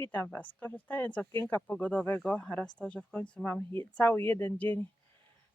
Witam Was. Korzystając z okienka pogodowego, raz to, że w końcu mam je, cały jeden dzień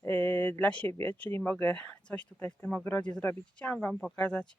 yy, dla siebie, czyli mogę coś tutaj w tym ogrodzie zrobić, chciałam Wam pokazać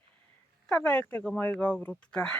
kawałek tego mojego ogródka.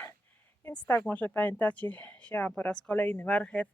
Więc tak, może pamiętacie, siałam po raz kolejny marchew.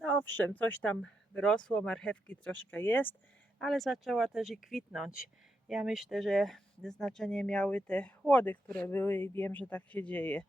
No owszem, coś tam wyrosło, marchewki troszkę jest, ale zaczęła też i kwitnąć. Ja myślę, że znaczenie miały te chłody, które były i wiem, że tak się dzieje.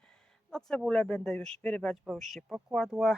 No cebulę będę już wyrywać, bo już się pokładła.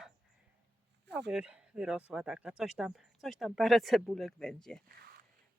No wy, wyrosła taka, coś tam, coś tam parę cebulek będzie.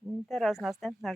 Mm, Teraz następna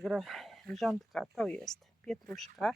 grządka to jest pietruszka.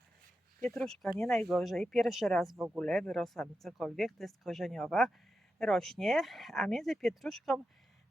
Pietruszka nie najgorzej, pierwszy raz w ogóle wyrosła mi cokolwiek, to jest korzeniowa, rośnie, a między pietruszką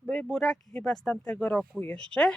były buraki chyba z tamtego roku jeszcze,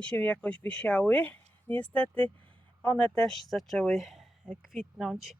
się jakoś wysiały. Niestety one też zaczęły kwitnąć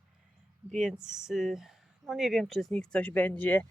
więc y, no nie wiem, czy z nich coś będzie.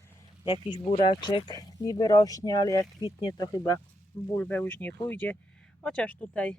Jakiś buraczek niby rośnie, ale jak kwitnie, to chyba bulwę już nie pójdzie. Chociaż tutaj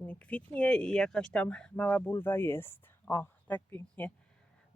mm, kwitnie i jakaś tam mała bulwa jest. O, tak pięknie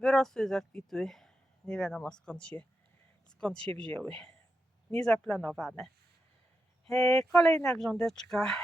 wyrosły, zakwitły. Nie wiadomo skąd się, skąd się wzięły. Niezaplanowane. E, kolejna grządeczka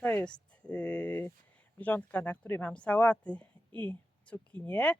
to jest y, grządka, na której mam sałaty i cukinię.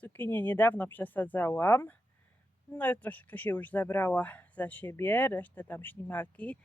Cukinię niedawno przesadzałam. No i troszkę się już zabrała za siebie, resztę tam ślimaki.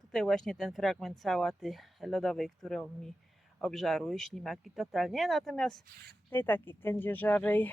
Tutaj właśnie ten fragment sałaty lodowej, którą mi obżarły ślimaki totalnie. Natomiast tej takiej kędzierzawej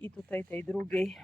i tutaj tej drugiej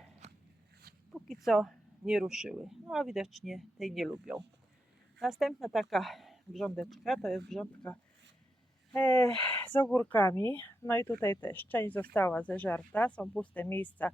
póki co nie ruszyły. No widocznie tej nie lubią. Następna taka grządeczka to jest grządka e, z ogórkami. No i tutaj też część została zeżarta, są puste miejsca,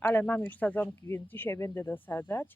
ale mam już sadzonki, więc dzisiaj będę dosadzać.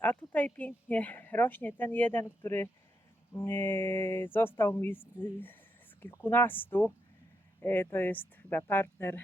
A tutaj pięknie rośnie ten jeden, który e, został mi z, z kilkunastu. E, to jest chyba partner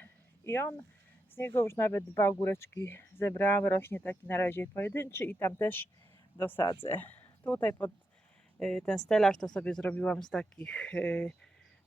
i on z niego już nawet dwa ogóreczki zebrałam. Rośnie taki na razie pojedynczy i tam też dosadzę. Tutaj pod e, ten stelaż to sobie zrobiłam z takich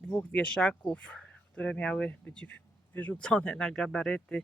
dwóch wieszaków, które miały być wyrzucone na gabaryty,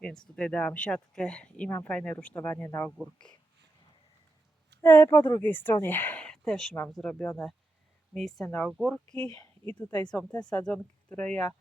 więc tutaj dałam siatkę i mam fajne rusztowanie na ogórki. E, Po drugiej stronie też mam zrobione miejsce na ogórki i tutaj są te sadzonki, które ja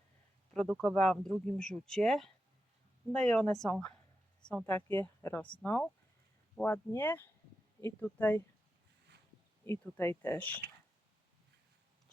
produkowałam w drugim rzucie. No i one są, są takie, rosną ładnie i tutaj i tutaj też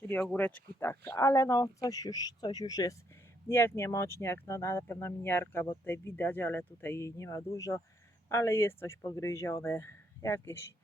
czyli ogóreczki tak, ale no coś już, coś już jest. Jak nie moczniak, no na pewno miniarka, bo tutaj widać, ale tutaj jej nie ma dużo, ale jest coś pogryzione, jakieś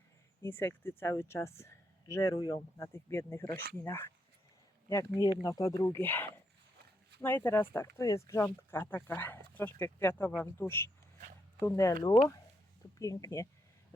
insekty cały czas żerują na tych biednych roślinach. Jak nie jedno, to drugie. No i teraz tak, tu jest grządka taka troszkę kwiatowa wzdłuż tunelu. Tu pięknie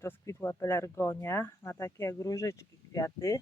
rozkwitła pelargonia, ma takie jak różyczki kwiaty.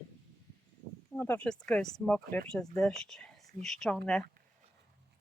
No to wszystko jest mokre przez deszcz, zniszczone,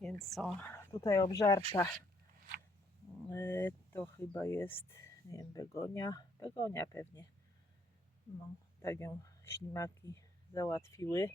więc są tutaj obżarta. Yy, To chyba jest, nie wiem, begonia, begonia pewnie. No, tak ją ślimaki załatwiły.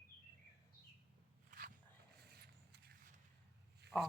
O,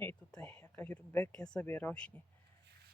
i tutaj jakaś rubekia sobie rośnie.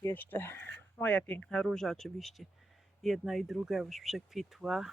Jeszcze moja piękna róża oczywiście. Jedna i druga już przekwitła.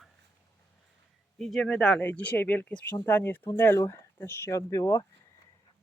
Idziemy dalej. Dzisiaj wielkie sprzątanie w tunelu też się odbyło.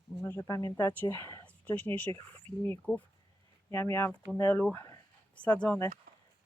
Może pamiętacie z wcześniejszych filmików. Ja miałam w tunelu wsadzone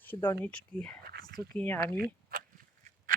trzy doniczki z cukiniami.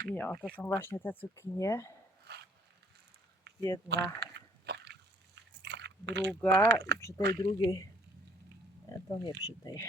I o, to są właśnie te cukinie. Jedna, druga i przy tej drugiej, e, to nie przy tej,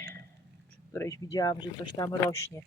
przy którejś widziałam, że coś tam rośnie.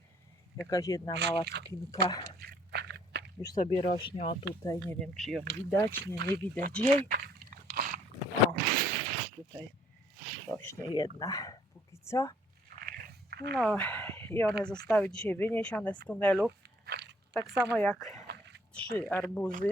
Jakaś jedna mała cukinka już sobie rośnie o tutaj, nie wiem czy ją widać, nie, nie widać jej. O, tutaj rośnie jedna póki co. No i one zostały dzisiaj wyniesione z tunelu, tak samo jak trzy arbuzy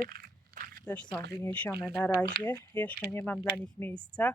też są wyniesione na razie, jeszcze nie mam dla nich miejsca.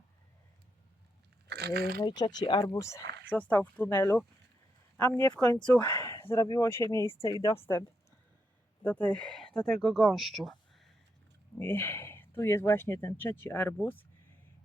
Yy, No i trzeci arbuz został w tunelu, a mnie w końcu zrobiło się miejsce i dostęp do, tej, do tego gąszczu. I tu jest właśnie ten trzeci arbuz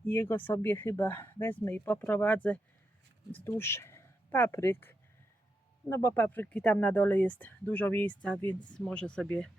i jego sobie chyba wezmę i poprowadzę wzdłuż papryk. No bo papryki tam na dole jest dużo miejsca, więc może sobie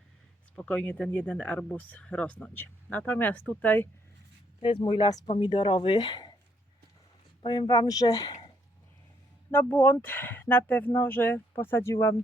spokojnie ten jeden arbuz rosnąć. Natomiast tutaj to jest mój las pomidorowy. Powiem Wam, że no błąd na pewno, że posadziłam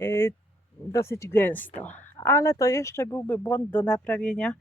y, dosyć gęsto, ale to jeszcze byłby błąd do naprawienia,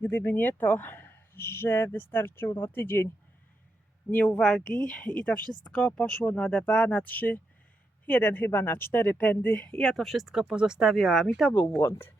gdyby nie to, że wystarczył no, tydzień nieuwagi i to wszystko poszło na dwa, na trzy, jeden chyba na cztery pędy ja to wszystko pozostawiałam i to był błąd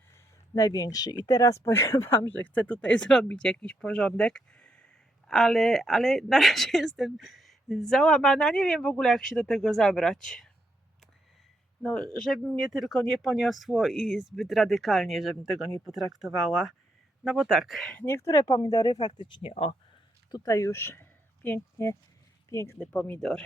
największy. I teraz powiem Wam, że chcę tutaj zrobić jakiś porządek, ale, ale na razie jestem załamana, nie wiem w ogóle jak się do tego zabrać. No, żeby mnie tylko nie poniosło i zbyt radykalnie, żebym tego nie potraktowała. No bo tak, niektóre pomidory faktycznie, o, tutaj już pięknie, piękny pomidor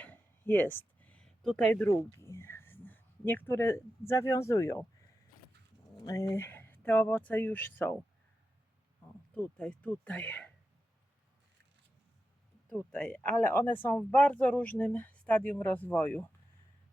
jest. Tutaj drugi. Niektóre zawiązują. Yy, Te owoce już są. O, tutaj, tutaj. Tutaj, ale one są w bardzo różnym stadium rozwoju,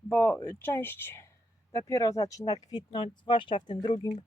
bo część dopiero zaczyna kwitnąć, zwłaszcza w tym drugim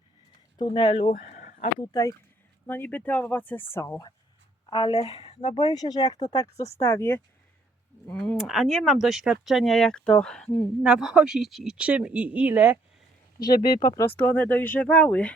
tunelu, a tutaj no niby te owoce są, ale no boję się, że jak to tak zostawię, mm, a nie mam doświadczenia jak to nawozić i czym i ile, żeby po prostu one dojrzewały.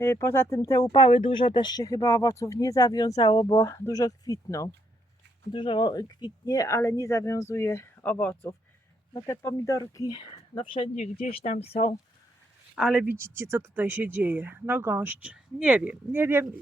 Y, Poza tym te upały duże też się chyba owoców nie zawiązało, bo dużo kwitną. Dużo kwitnie, ale nie zawiązuje owoców. No te pomidorki, no wszędzie gdzieś tam są, ale widzicie co tutaj się dzieje. No gąszcz, nie wiem, nie wiem.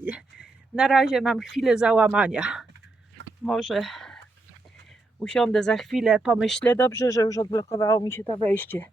Na razie mam chwilę załamania. Może usiądę za chwilę, pomyślę dobrze, że już odblokowało mi się to wejście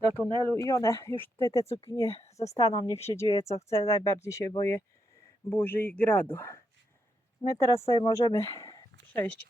do tunelu i one już tutaj te cukinie zostaną, niech się dzieje co chce. Najbardziej się boję burzy i gradu. My teraz sobie możemy przejść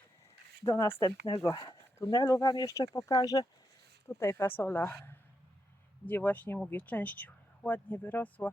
do następnego tunelu. Wam jeszcze pokażę. Tutaj fasola, gdzie właśnie mówię, część ładnie wyrosła,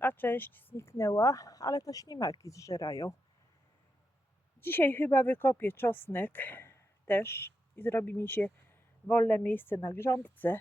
a część zniknęła, ale to ślimaki zżerają. Dzisiaj chyba wykopię czosnek też i zrobi mi się wolne miejsce na grządce.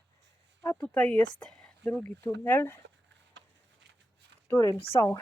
A tutaj jest drugi tunel, w którym są,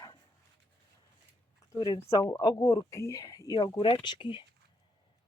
w którym są ogórki i ogóreczki.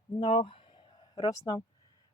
No, rosną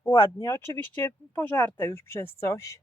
ładnie. Oczywiście pożarte już przez coś.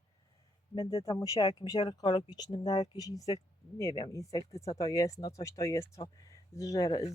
Będę tam musiała jakimś ekologicznym na jakieś insekt, nie wiem, insekty co to jest, no coś to jest, co zżer,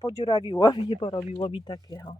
podziurawiło mi, porobiło mi takie o,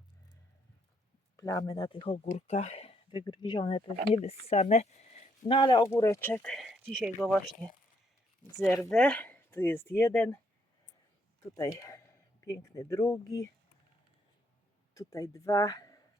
plamy na tych ogórkach, wygryzione, pewnie wyssane. No ale ogóreczek, dzisiaj go właśnie zerwę. Tu jest jeden, tutaj piękny drugi, tutaj dwa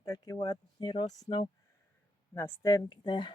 takie ładnie rosną, następne.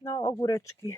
No ogóreczki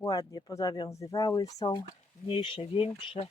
ładnie pozawiązywały są, mniejsze, większe.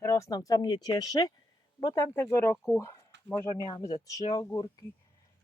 Rosną, co mnie cieszy, bo tamtego roku może miałam ze trzy ogórki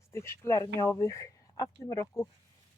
z tych szklarniowych, a w tym roku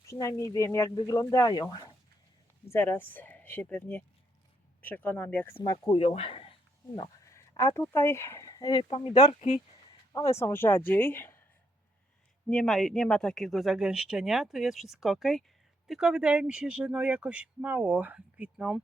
przynajmniej wiem jak wyglądają. Zaraz się pewnie przekonam jak smakują. No, a tutaj pomidorki, one są rzadziej. Nie ma, nie ma takiego zagęszczenia, tu jest wszystko ok. Tylko wydaje mi się, że no jakoś mało kwitną.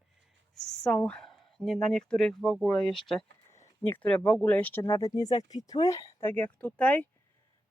Są nie, na niektórych w ogóle jeszcze, niektóre w ogóle jeszcze nawet nie zakwitły, tak jak tutaj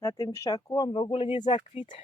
na tym krzaku, on w ogóle nie zakwitł.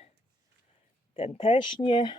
Ten też nie.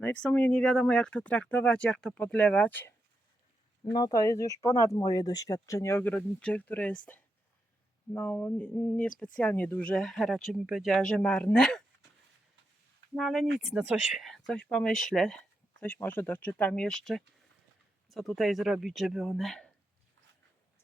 No i w sumie nie wiadomo jak to traktować, jak to podlewać. No to jest już ponad moje doświadczenie ogrodnicze, które jest no niespecjalnie duże, raczej mi powiedziała, że marne. No ale nic, no coś, coś pomyślę, coś może doczytam jeszcze, co tutaj zrobić, żeby one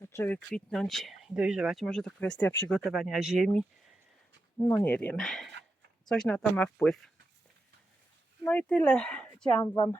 zaczęły kwitnąć i dojrzewać. Może to kwestia przygotowania ziemi. No nie wiem. Coś na to ma wpływ. No i tyle chciałam Wam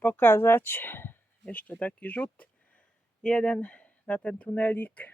pokazać. Jeszcze taki rzut. Jeden na ten tunelik.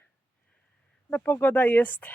No pogoda jest,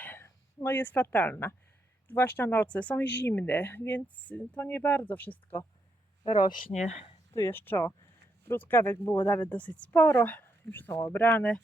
no jest fatalna. Zwłaszcza noce są zimne, więc to nie bardzo wszystko rośnie. Tu jeszcze truskawek było nawet dosyć sporo. Już są obrane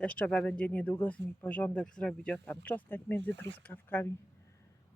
Też trzeba będzie niedługo z nimi porządek zrobić. O tam czosnek między truskawkami.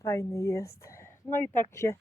Fajny jest. No i tak się.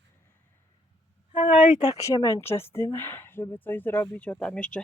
A i tak się męczę z tym, żeby coś zrobić. O tam jeszcze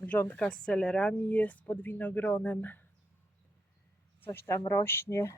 grządka z selerami jest pod winogronem. Coś tam rośnie.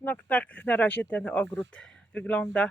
No tak na razie ten ogród wygląda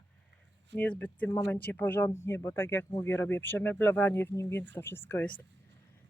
niezbyt w tym momencie porządnie, bo tak jak mówię, robię przemeblowanie w nim, więc to wszystko jest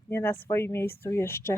nie na swoim miejscu jeszcze.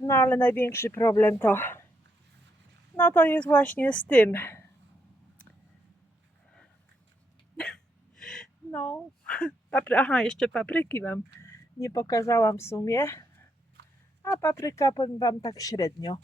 No ale największy problem to no to jest właśnie z tym. No, papry, aha, jeszcze papryki Wam nie pokazałam w sumie. A papryka powiem Wam tak średnio.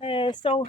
E, są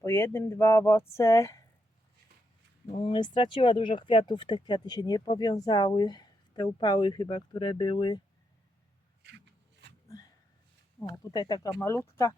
po jednym, dwa owoce. Mm, Straciła dużo kwiatów, te kwiaty się nie powiązały. Te upały chyba, które były. O, tutaj taka malutka,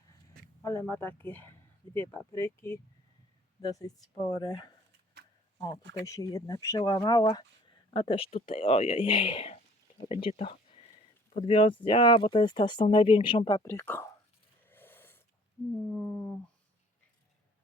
ale ma takie dwie papryki, dosyć spore. O, tutaj się jedna przełamała, a też tutaj, ojej, trzeba będzie to podwiązać, a bo to jest ta z tą największą papryką. Mm.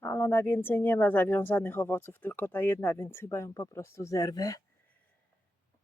Ale ona więcej nie ma zawiązanych owoców, tylko ta jedna, więc chyba ją po prostu zerwę.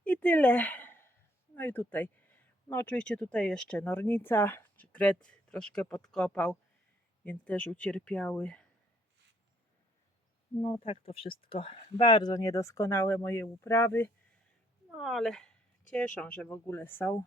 I tyle. No i tutaj. No oczywiście tutaj jeszcze nornica, czy kret troszkę podkopał, więc też ucierpiały. No tak to wszystko. Bardzo niedoskonałe moje uprawy. No ale cieszą, że w ogóle są.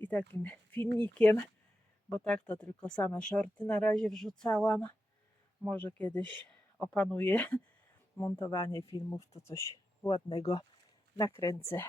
I takim filmikiem, bo tak to tylko same shorty na razie wrzucałam. Może kiedyś opanuję montowanie filmów, to coś ładnego nakręcę.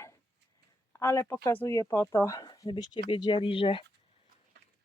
Ale pokazuję po to, żebyście wiedzieli, że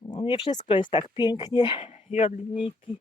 nie wszystko jest tak pięknie i od linijki,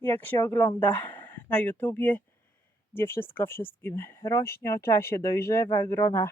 jak się ogląda na YouTubie, gdzie wszystko wszystkim rośnie, o czasie dojrzewa, grona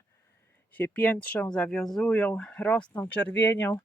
się piętrzą, zawiązują, rosną, czerwienią,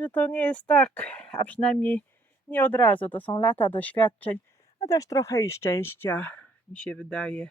że to nie jest tak, a przynajmniej nie od razu. To są lata doświadczeń, a też trochę i szczęścia, mi się wydaje.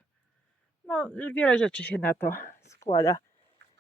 No, wiele rzeczy się na to składa.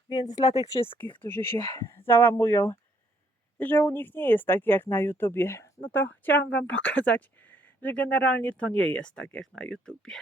Więc dla tych wszystkich, którzy się załamują, że u nich nie jest tak jak na YouTubie, no to chciałam Wam pokazać, że generalnie to nie jest tak jak na YouTubie.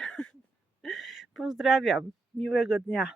Pozdrawiam, miłego dnia.